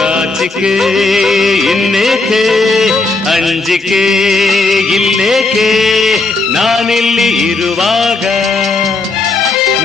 ನಾಚಿಕೆ ಇನ್ನೇಕೆ ಅಂಜಿಕೆ ಇಲ್ಲೇಕೆ ನಾನಿಲ್ಲಿ ಇರುವಾಗ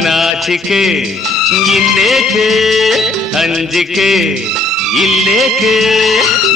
ನಾಚಿಕೆ ಇನ್ನೇಕೆ ಅಂಜಿಕೆ ಇಲ್ಲೇಕೆ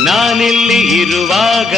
ನಾನಿಲ್ಲಿ ಇರುವಾಗ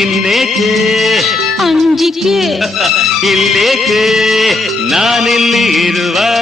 ಇನ್ನೇಕೆ ಅಂಜಿಕೆ ಇಲ್ಲೇಕೆ ನಾನಿಲ್ಲಿ ಇರುವಾಗ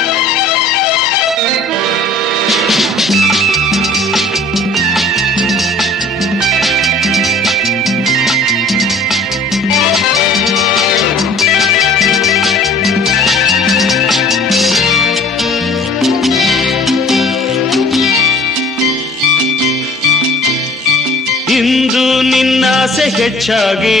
ಇಂದು ನಿನ್ನಾಸೆ ಹೆಚ್ಚಾಗಿ,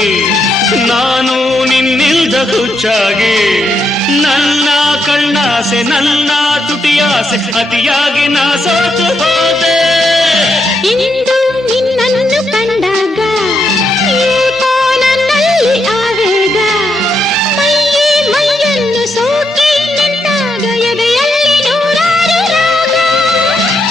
ನಾನು ನಿನ್ನಿಲ್ದ ಹುಚ್ಚಾಗಿ. ನನ್ನ ಕಣ್ಣಾಸೆ ನನ್ನ ತುಟಿಯಾಸೆ ಅತಿಯಾಗಿ ನಾ ಸೋತು ಹೋದೆ. ಇಂದು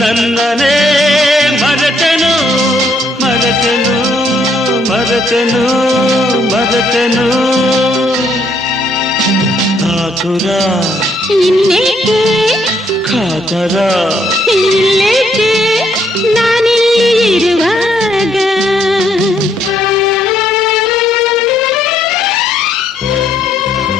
ನನ್ನನೇ ಮರೆತೆನು ಮರೆತೆನು ಮರೆತೆನು ಮರೆತೆನು ಆತುರ ಇನ್ನೇಕೆ ಕಾತರ ಇಲ್ಲೇಕೆ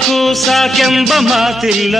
ಸಾಕೆಂಬ ಮಾತಿಲ್ಲ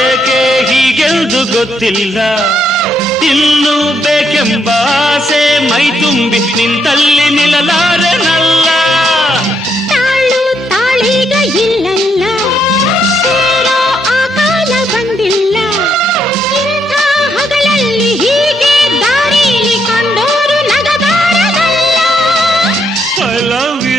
ಏಕೆ ಹೀಗೆಂದು ಗೊತ್ತಿಲ್ಲ ಇನ್ನು ಬೇಕೆಂಬ ಆಸೆ ಮೈ ತುಂಬಿ ನಿಂತಲ್ಲಿ ನಿಲ್ಲಲಾರೆನಲ್ಲ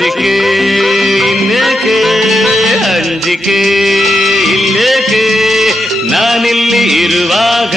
ನಾಚಿಕೆ ಇನ್ನೇಕೆ ಅಂಜಿಕೆ ಇಲ್ಲೇಕೆ ನಾನಿಲ್ಲಿ ಇರುವಾಗ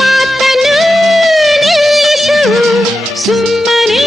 ಮಾತನ್ನು ನಿಲ್ಲಿಸು ಸುಮ್ಮನೆ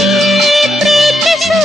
ಪ್ರೀತಿಸು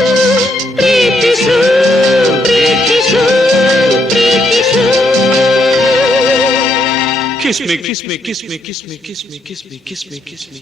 ಪ್ರೀತಿಸು ಪ್ರೀತಿಸು ಪ್ರೀತಿಸು Kiss me, kiss me, kiss me, kiss me, kiss me, kiss me, kiss me, kiss me.